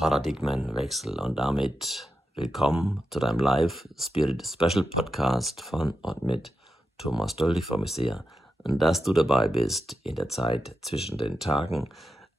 Paradigmenwechsel und damit willkommen zu deinem Live Spirit Special Podcast von und mit Thomas Doll. Ich freue mich sehr, dass du dabei bist in der Zeit zwischen den Tagen.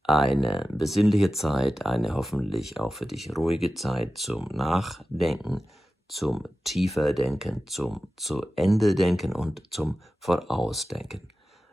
Eine besinnliche Zeit, eine hoffentlich auch für dich ruhige Zeit zum Nachdenken, zum tiefer Denken, zum zu Ende Denken und zum Vorausdenken.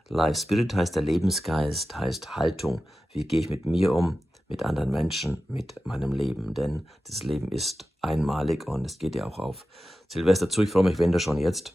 Life Spirit heißt der Lebensgeist, heißt Haltung. Wie gehe ich mit mir um, mit anderen Menschen, mit meinem Leben? Denn das Leben ist einmalig und es geht ja auch auf Silvester zu. Ich freue mich, wenn du schon jetzt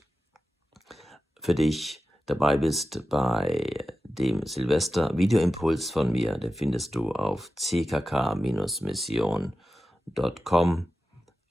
für dich dabei bist bei dem Silvester Videoimpuls von mir. Den findest du auf ckk-mission.com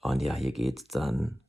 und ja, hier geht's dann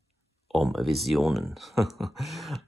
um Visionen.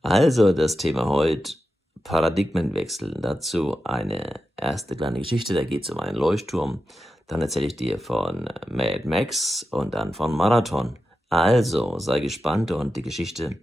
also das Thema heute Paradigmenwechsel. Dazu eine erste kleine Geschichte, da geht's um einen Leuchtturm. Dann erzähle ich dir von Mad Max und dann von Marathon. Also sei gespannt und die Geschichte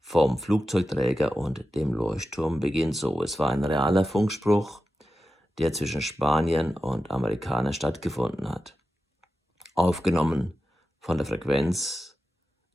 vom Flugzeugträger und dem Leuchtturm beginnt so. Es war ein realer Funkspruch, der zwischen Spaniern und Amerikanern stattgefunden hat. Aufgenommen von der Frequenz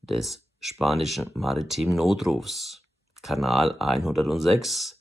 des spanischen maritimen Notrufs, Kanal 106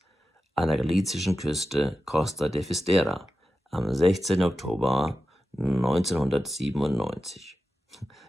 an der galizischen Küste Costa de Fistera am 16. Oktober 1997.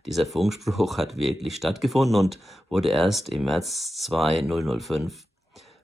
Dieser Funkspruch hat wirklich stattgefunden und wurde erst im März 2005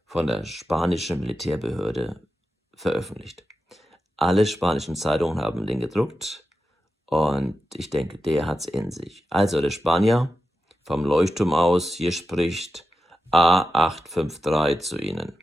von der spanischen Militärbehörde veröffentlicht. Alle spanischen Zeitungen haben den gedruckt und ich denke, der hat's in sich. Also der Spanier vom Leuchtturm aus, hier spricht A853 zu Ihnen.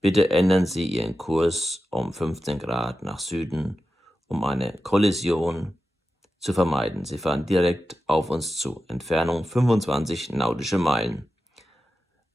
Bitte ändern Sie Ihren Kurs um 15 Grad nach Süden, um eine Kollision zu vermeiden. Sie fahren direkt auf uns zu. Entfernung 25 nautische Meilen.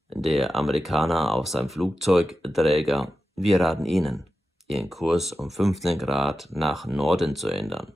Der Amerikaner auf seinem Flugzeugträger. Wir raten Ihnen, Ihren Kurs um 15 Grad nach Norden zu ändern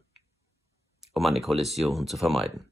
um eine Kollision zu vermeiden.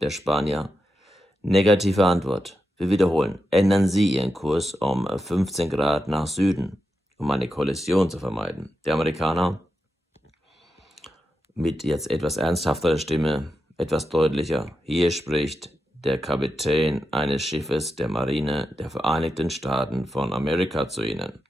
Der Spanier. Negative Antwort. Wir wiederholen. Ändern Sie Ihren Kurs um 15 Grad nach Süden, um eine Kollision zu vermeiden. Der Amerikaner. Mit jetzt etwas ernsthafterer Stimme, etwas deutlicher. Hier spricht der Kapitän eines Schiffes der Marine der Vereinigten Staaten von Amerika zu Ihnen.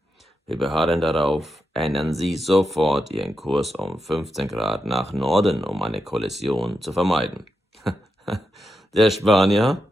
Wir beharren darauf, ändern Sie sofort Ihren Kurs um 15 Grad nach Norden, um eine Kollision zu vermeiden. Der Spanier,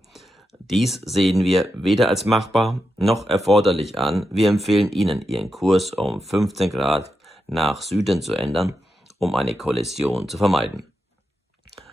dies sehen wir weder als machbar noch erforderlich an. Wir empfehlen Ihnen, Ihren Kurs um 15 Grad nach Süden zu ändern, um eine Kollision zu vermeiden.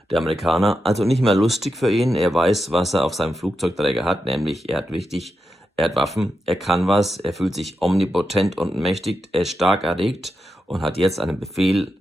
Der Amerikaner, also nicht mehr lustig für ihn, er weiß, was er auf seinem Flugzeugträger hat, nämlich er hat wichtig er hat Waffen, er kann was, er fühlt sich omnipotent und mächtig, er ist stark erregt und hat jetzt einen Befehl,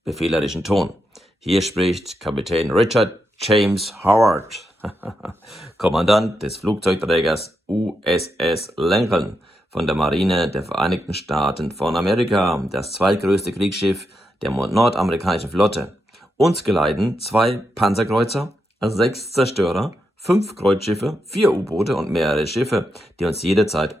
befehlerischen Ton. Hier spricht Kapitän Richard James Howard, Kommandant des Flugzeugträgers USS Lincoln von der Marine der Vereinigten Staaten von Amerika, das zweitgrößte Kriegsschiff der nordamerikanischen Flotte. Uns geleiten zwei Panzerkreuzer, sechs Zerstörer, fünf Kreuzschiffe, vier U-Boote und mehrere Schiffe, die uns jederzeit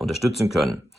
unterstützen können.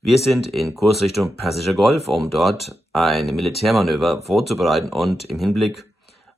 Wir sind in Kurs Richtung Persischer Golf, um dort ein Militärmanöver vorzubereiten und im Hinblick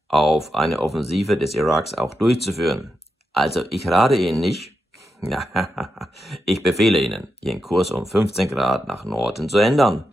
auf eine Offensive des Iraks auch durchzuführen. Also ich rate Ihnen nicht, ich befehle Ihnen, Ihren Kurs um 15 Grad nach Norden zu ändern.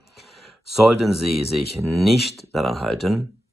Sollten Sie sich nicht daran halten,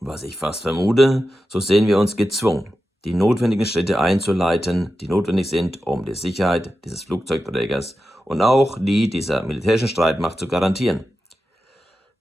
was ich fast vermute, so sehen wir uns gezwungen, die notwendigen Schritte einzuleiten, die notwendig sind, um die Sicherheit dieses Flugzeugträgers und auch die dieser militärischen Streitmacht zu garantieren.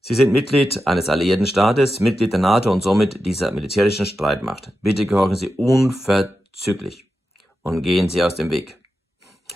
Sie sind Mitglied eines alliierten Staates, Mitglied der NATO und somit dieser militärischen Streitmacht. Bitte gehorchen Sie unverzüglich und gehen Sie aus dem Weg.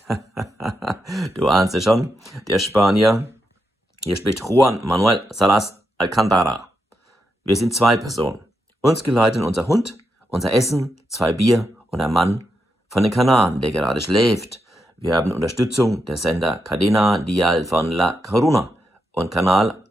du ahnst es schon, der Spanier, hier spricht Juan Manuel Salas Alcantara. Wir sind zwei Personen. Uns geleiten unser Hund unser Essen, zwei Bier und ein Mann von den Kanaren, der gerade schläft. Wir haben Unterstützung der Sender Cadena Dial von La Coruna und Kanal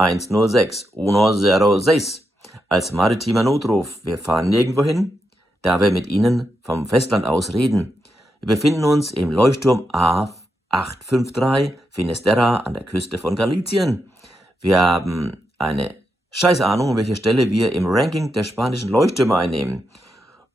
106, 106 als maritimer Notruf. Wir fahren nirgendwo hin, da wir mit Ihnen vom Festland aus reden. Wir befinden uns im Leuchtturm A853 Finisterra an der Küste von Galicien. Wir haben eine scheiß Ahnung, welche Stelle wir im Ranking der spanischen Leuchttürme einnehmen.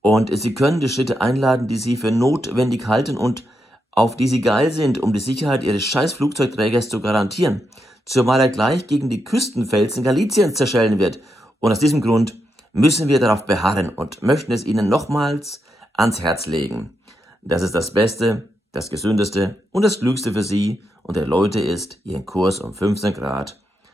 Und Sie können die Schritte einladen, die Sie für notwendig halten und auf die Sie geil sind, um die Sicherheit Ihres scheiß Flugzeugträgers zu garantieren. Zumal er gleich gegen die Küstenfelsen Galiciens zerschellen wird. Und aus diesem Grund müssen wir darauf beharren und möchten es Ihnen nochmals ans Herz legen. Das ist das Beste, das Gesündeste und das Klügste für Sie und der Leute ist, Ihren Kurs um 15 Grad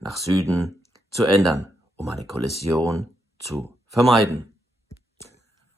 nach Süden zu ändern, um eine Kollision zu vermeiden.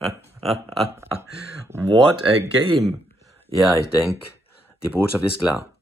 What a game! Ja, ich denke, die Botschaft ist klar.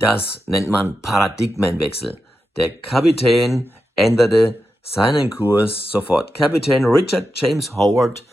Das nennt man Paradigmenwechsel. Der Kapitän änderte seinen Kurs sofort. Kapitän Richard James Howard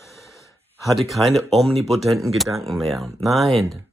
hatte keine omnipotenten Gedanken mehr. Nein,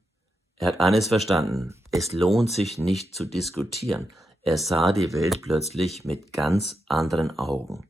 er hat eines verstanden. Es lohnt sich nicht zu diskutieren. Er sah die Welt plötzlich mit ganz anderen Augen.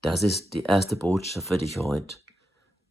Das ist die erste Botschaft für dich heute,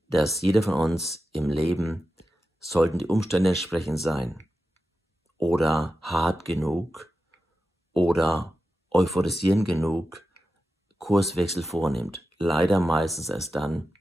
dass jeder von uns im Leben sollten die Umstände entsprechend sein oder hart genug oder euphorisieren genug Kurswechsel vornimmt. Leider meistens erst dann,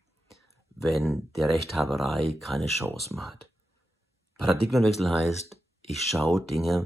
wenn der Rechthaberei keine Chance mehr hat. Paradigmenwechsel heißt, ich schaue Dinge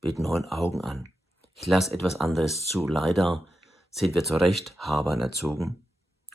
mit neuen Augen an. Ich lasse etwas anderes zu. Leider sind wir zu Rechthabern erzogen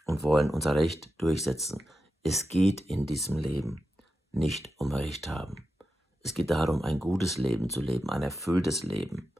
und wollen unser Recht durchsetzen. Es geht in diesem Leben nicht um Recht haben. Es geht darum, ein gutes Leben zu leben, ein erfülltes Leben.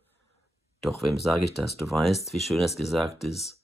Doch wem sage ich das? Du weißt, wie schön es gesagt ist.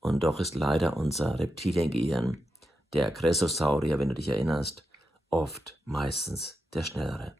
Und doch ist leider unser Reptiliengehirn, der Kressosaurier, wenn du dich erinnerst, oft meistens der Schnellere.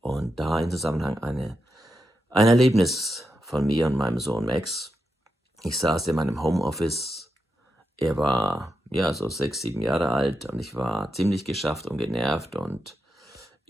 Und da in Zusammenhang eine, ein Erlebnis von mir und meinem Sohn Max. Ich saß in meinem Homeoffice. Er war, ja, so sechs, sieben Jahre alt und ich war ziemlich geschafft und genervt und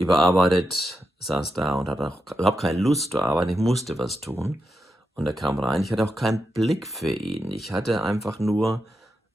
überarbeitet, saß da und hatte auch überhaupt keine Lust zu arbeiten. Ich musste was tun. Und er kam rein. Ich hatte auch keinen Blick für ihn. Ich hatte einfach nur,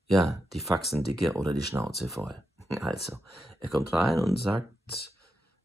ja, die Faxendicke oder die Schnauze voll. Also, er kommt rein und sagt,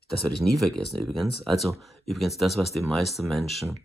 das werde ich nie vergessen übrigens. Also übrigens das, was die meisten Menschen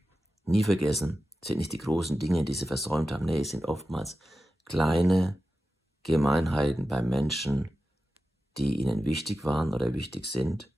nie vergessen, sind nicht die großen Dinge, die sie versäumt haben. Nee, es sind oftmals kleine Gemeinheiten bei Menschen, die ihnen wichtig waren oder wichtig sind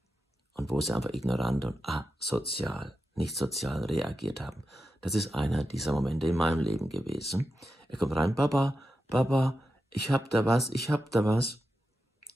und wo sie einfach ignorant und asozial, nicht sozial reagiert haben. Das ist einer dieser Momente in meinem Leben gewesen. Er kommt rein, Papa, Papa, ich hab da was, ich hab da was.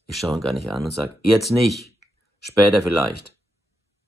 Ich schaue ihn gar nicht an und sage, jetzt nicht. Später vielleicht.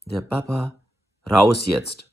Der Papa, raus jetzt.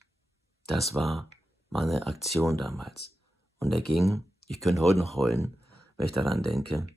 Das war meine Aktion damals. Und er ging, ich könnte heute noch heulen, wenn ich daran denke,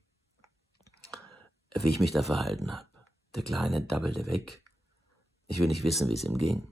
wie ich mich da verhalten habe. Der Kleine dabbelte weg. Ich will nicht wissen, wie es ihm ging.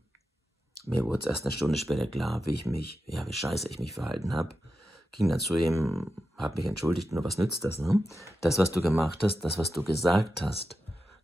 Mir wurde es erst eine Stunde später klar, wie ich mich, ja, wie scheiße ich mich verhalten habe. Ging dann zu ihm, hab mich entschuldigt, nur was nützt das, ne? Das, was du gemacht hast, das, was du gesagt hast,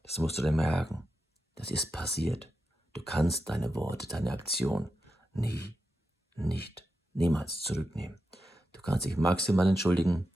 das musst du dir merken. Das ist passiert. Du kannst deine Worte, deine Aktion nie, nicht, niemals zurücknehmen. Du kannst dich maximal entschuldigen.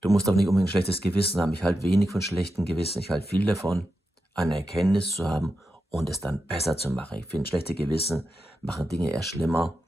Du musst auch nicht unbedingt ein schlechtes Gewissen haben. Ich halte wenig von schlechten Gewissen. Ich halte viel davon, eine Erkenntnis zu haben und es dann besser zu machen. Ich finde, schlechte Gewissen machen Dinge erst schlimmer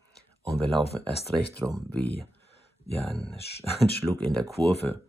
und wir laufen erst recht rum wie ja, ein, ein Schluck in der Kurve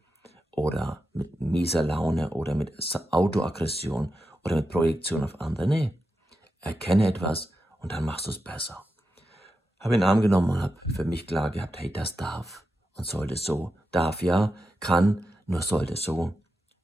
oder mit mieser Laune oder mit Autoaggression oder mit Projektion auf andere. Nee, erkenne etwas und dann machst du es besser. Habe ihn Arm genommen und habe für mich klar gehabt, hey, das darf und sollte so, darf ja, kann, nur sollte so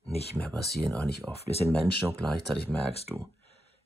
nicht mehr passieren oder nicht oft. Wir sind Menschen und gleichzeitig merkst du,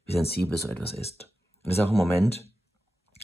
wie sensibel so etwas ist. Und es ist auch ein Moment,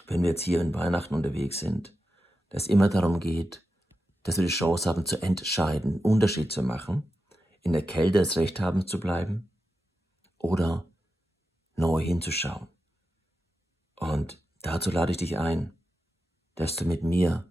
wenn wir jetzt hier in Weihnachten unterwegs sind, dass es immer darum geht, dass wir die Chance haben zu entscheiden, einen Unterschied zu machen, in der Kälte das Recht haben zu bleiben oder neu hinzuschauen. Und dazu lade ich dich ein, dass du mit mir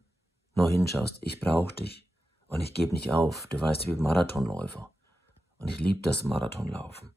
neu hinschaust. Ich brauche dich und ich gebe nicht auf. Du weißt, bin Marathonläufer und ich liebe das Marathonlaufen.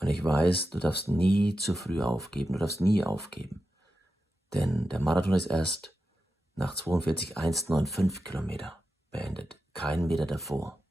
Und ich weiß, du darfst nie zu früh aufgeben, du darfst nie aufgeben. Denn der Marathon ist erst nach 42,195 Kilometer beendet, keinen Meter davor.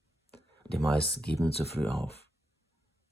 Die meisten geben zu früh auf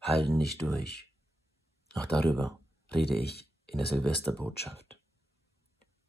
halten nicht durch. Auch darüber rede ich in der Silvesterbotschaft.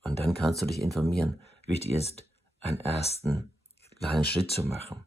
Und dann kannst du dich informieren. Wichtig ist, einen ersten kleinen Schritt zu machen.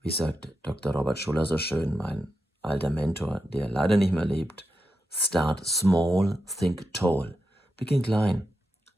Wie sagt Dr. Robert Schuller so schön, mein alter Mentor, der leider nicht mehr lebt, start small, think tall. Beginn klein,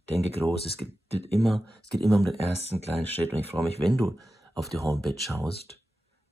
denke groß. Es geht immer, es geht immer um den ersten kleinen Schritt. Und ich freue mich, wenn du auf die Homepage schaust,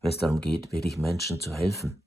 wenn es darum geht, wirklich Menschen zu helfen.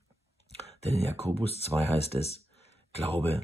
Denn in Jakobus 2 heißt es, Glaube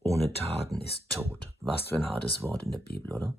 ohne Taten ist tot. Was für ein hartes Wort in der Bibel, oder?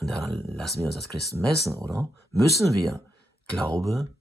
Und daran lassen wir uns als Christen messen, oder? Müssen wir. Glaube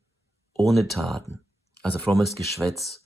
ohne Taten. Also frommes Geschwätz,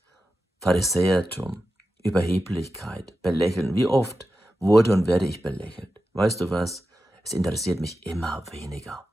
Pharisäertum, Überheblichkeit, Belächeln. Wie oft wurde und werde ich belächelt? Weißt du was? Es interessiert mich immer weniger.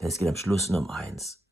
Denn es geht am Schluss nur um eins.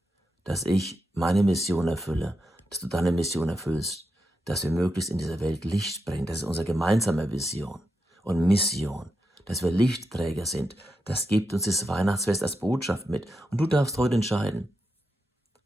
Dass ich meine Mission erfülle, dass du deine Mission erfüllst, dass wir möglichst in dieser Welt Licht bringen. Das ist unsere gemeinsame Vision und Mission. Dass wir Lichtträger sind. Das gibt uns das Weihnachtsfest als Botschaft mit. Und du darfst heute entscheiden,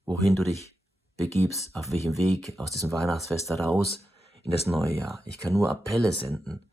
wohin du dich begibst, auf welchem Weg aus diesem Weihnachtsfest heraus in das neue Jahr. Ich kann nur Appelle senden.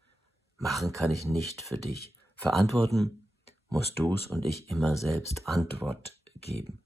Machen kann ich nicht für dich. Verantworten musst du's und ich immer selbst Antwort geben.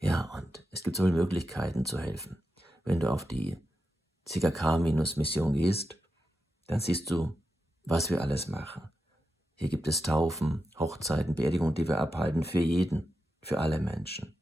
Ja, und es gibt so viele Möglichkeiten zu helfen. Wenn du auf die CKK-Mission gehst, dann siehst du, was wir alles machen. Hier gibt es Taufen, Hochzeiten, Beerdigungen, die wir abhalten für jeden, für alle Menschen.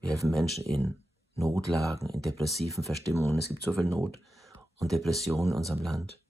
Wir helfen Menschen in Notlagen, in depressiven Verstimmungen. Es gibt so viel Not und Depression in unserem Land,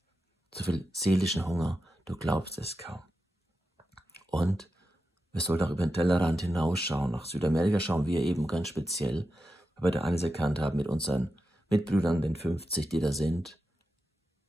so viel seelischen Hunger, du glaubst es kaum. Und wir sollten auch über den Tellerrand hinausschauen, nach Südamerika schauen wir eben ganz speziell, weil wir da eines erkannt haben mit unseren Mitbrüdern, den 50, die da sind,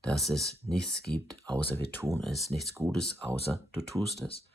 dass es nichts gibt, außer wir tun es, nichts Gutes, außer du tust es.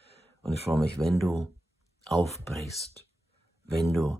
Und ich freue mich, wenn du aufbrichst, wenn du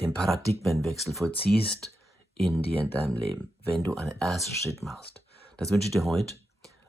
den Paradigmenwechsel vollziehst in dir, in deinem Leben, wenn du einen ersten Schritt machst. Das wünsche ich dir heute,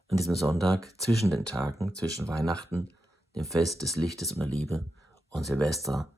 an diesem Sonntag, zwischen den Tagen, zwischen Weihnachten, dem Fest des Lichtes und der Liebe und Silvester,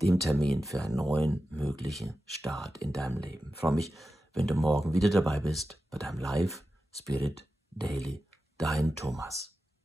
dem Termin für einen neuen möglichen Start in deinem Leben. Ich freue mich, wenn du morgen wieder dabei bist bei deinem Live Spirit Daily. Dein Thomas.